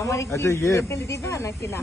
আমার কি আচ্ছা, ইয়ে- দিবা নাকি না?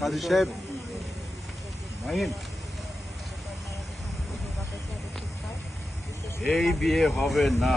কাজী সাহেব। মাহিন। এই বিয়ে হবে না।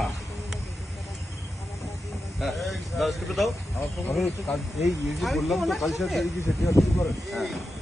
এই এই যে বললাম তো সাহেব সেটা কি সেটি আপনি করেন।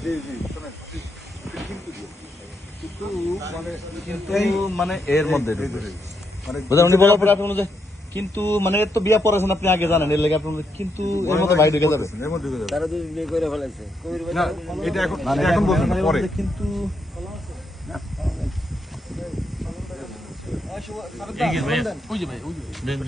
জি জি কিন্তু মানে এর মধ্যে বুঝলেন উনি বলার পরে আপনি যে, কিন্তু মানে এর তো বিয়া পড়েছেন আপনি আগে জানেন এর লেগে আপনি কিন্তু এর মধ্যে ভাই ঢুকে যাবে। তারা বিয়ে করে ফেলাইছে। না এটা এখন মানে এখন বলবেন মানে পরে। কিন্তু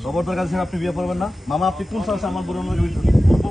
খবরদার কাছে আপনি বিয়ে করবেন না। মামা আপনি কোন সাহসে আমার বউ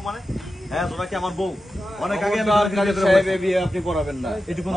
মানে? হ্যাঁ তোরা কি আমার বউ? অনেক আগে আমি বিয়ে আপনি করাবেন না। এটুকুন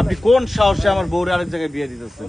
আপনি কোন সাহসে আমার বউরে আরেক জায়গায় বিয়ে দিতেছেন?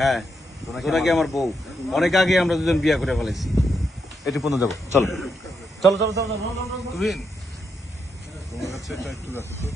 হ্যাঁ। তোরা কি আমার বউ। অনেক আগে আমরা দুজন বিয়ে করে ফেলেছি। এটি পর্যন্ত যাব। চলো। চলো চলো চলো। তুহিন তোমার কাছে একটু রাখো তো।